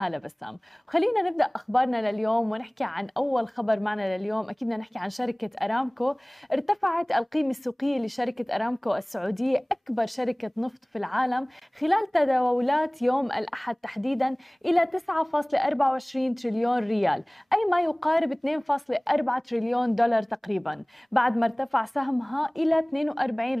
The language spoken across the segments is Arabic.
هلا بسام. خلينا نبدأ أخبارنا لليوم ونحكي عن أول خبر معنا لليوم. أكيد بدنا نحكي عن شركة أرامكو. ارتفعت القيمة السوقية لشركة أرامكو السعودية أكبر شركة نفط في العالم خلال تداولات يوم الأحد تحديدا إلى 9.24 تريليون ريال أي ما يقارب 2.4 تريليون دولار تقريبا. بعد ما ارتفع سهمها إلى 42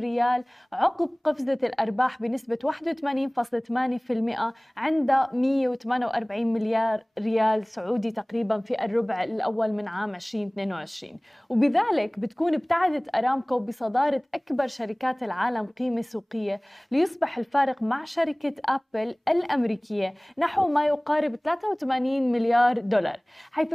ريال عقب قفزة الأرباح بنسبة 81.8% عند 148 40 مليار ريال سعودي تقريبا في الربع الأول من عام 2022 وبذلك بتكون ابتعدت أرامكو بصدارة أكبر شركات العالم قيمة سوقية ليصبح الفارق مع شركة أبل الأمريكية نحو ما يقارب 83 مليار دولار حيث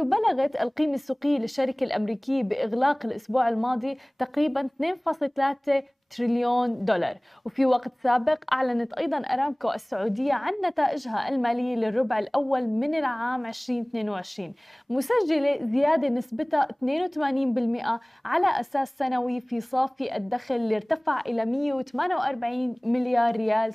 بلغت القيمة السوقية للشركة الأمريكية بإغلاق الأسبوع الماضي تقريبا 2.3 تريليون دولار. وفي وقت سابق أعلنت أيضا أرامكو السعودية عن نتائجها المالية للربع الأول من العام 2022 مسجلة زيادة نسبتها 82% على أساس سنوي في صافي الدخل اللي ارتفع إلى 148 مليار ريال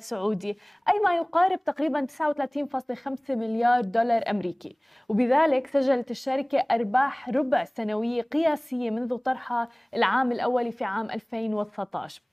سعودي أي ما يقارب تقريبا 39.5 مليار دولار أمريكي. وبذلك سجلت الشركة أرباح ربع سنوية قياسية منذ طرحها العام الأول في عام 2019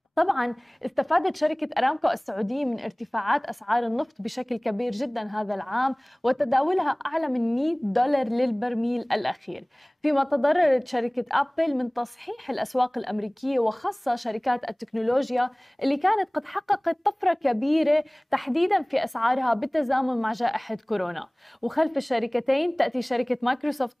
طبعا استفادت شركة أرامكو السعودية من ارتفاعات أسعار النفط بشكل كبير جدا هذا العام وتداولها أعلى من 100 دولار للبرميل الأخير. فيما تضررت شركة أبل من تصحيح الأسواق الأمريكية وخاصة شركات التكنولوجيا اللي كانت قد حققت طفرة كبيرة تحديدا في أسعارها بالتزامن مع جائحة كورونا. وخلف الشركتين تأتي شركة مايكروسوفت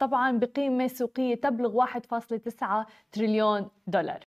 طبعا بقيمة سوقية تبلغ 1.9 تريليون دولار.